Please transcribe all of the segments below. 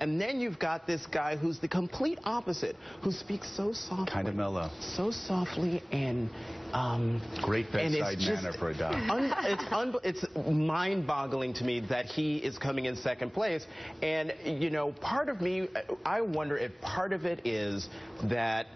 And then you've got this guy who's the complete opposite, who speaks so softly. Kind of mellow. So softly and um, Great bedside manner for a guy. un- it's un- it's mind-boggling to me that he is coming in second place. And you know, part of me, I wonder if part of it is that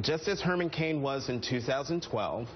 just as Herman Cain was in 2012.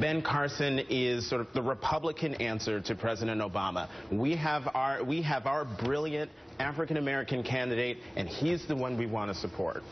Ben Carson is sort of the Republican answer to President Obama. We have our we have our brilliant African American candidate, and he's the one we want to support.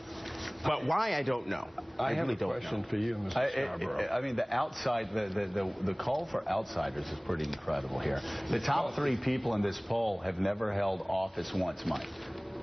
But why I don't know. I, have really a don't question know. for you, Mr. I, I- Scarborough. I mean, the outside, the, the, the, the call for outsiders is pretty incredible here. The top three people in this poll have never held office once, Mike.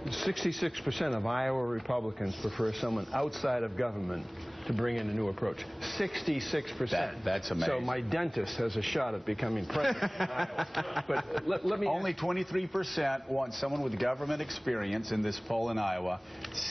66% of Iowa Republicans prefer someone outside of government to bring in a new approach. 66%. That- that's amazing. So my dentist has a shot at becoming president. in Iowa. But let, let me Only 23% want someone with government experience in this poll in Iowa.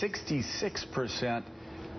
66%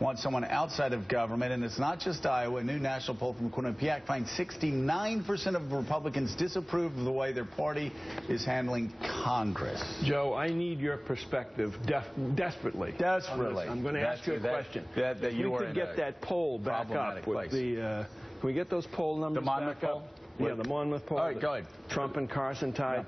want someone outside of government. And it's not just Iowa. A new national poll from Quinnipiac finds 69% of Republicans disapprove of the way their party is handling Congress. Joe, I need your perspective def- desperately. Desperately. I'm going to ask you a that- question. that- that you we could get that poll back up with place. the. Uh, can we get those poll numbers Monmouth back poll? up? Yeah, the Monmouth poll. All right, go ahead. Trump and Carson tied.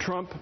Trump.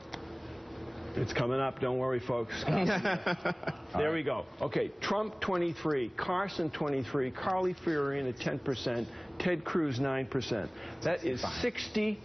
It's coming up. Don't worry, folks. there we go. Okay, Trump 23, Carson 23, Carly Fiorina 10%, Ted Cruz 9%. That is 65%.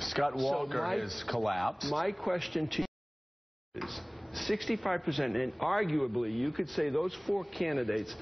Scott Walker my- has collapsed. My question to you is 65%, and arguably you could say those four candidates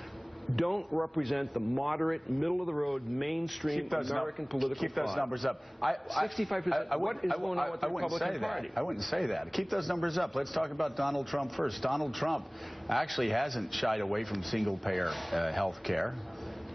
don't represent the moderate, middle of the road, mainstream keep those num- American political party. keep those thought. numbers up. I, I- 65%. I, I What wouldn't- I, going on with the Republican Party? That. I wouldn't say that. Keep those numbers up. Let's talk about Donald Trump first. Donald Trump actually hasn't shied away from single-payer uh, health care.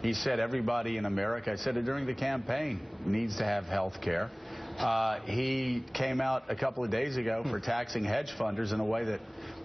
He said everybody in America, I said it during the campaign, needs to have health care. Uh, he came out a couple of days ago for taxing hedge funders in a way that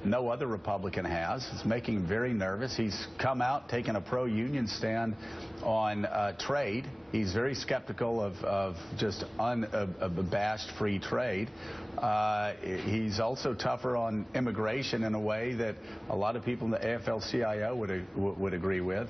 no other Republican has. It's making him very nervous. He's come out taking a pro-union stand on uh, trade. He's very skeptical of, of just unabashed free trade. Uh, he's also tougher on immigration in a way that a lot of people in the AFL-CIO would, would agree with.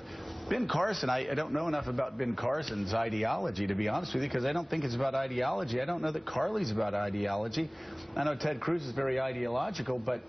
Ben Carson, I, I don't know enough about Ben Carson's ideology, to be honest with you, because I don't think it's about ideology. I don't know that Carly's about ideology. I know Ted Cruz is very ideological, but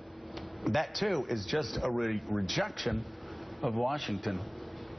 that too is just a re- rejection of Washington.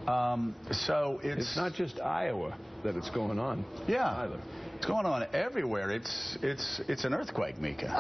Um, so it's, It's not just Iowa that it's going on. yeah, Either. it's going on everywhere. It's it's it's an earthquake, Mika. Okay.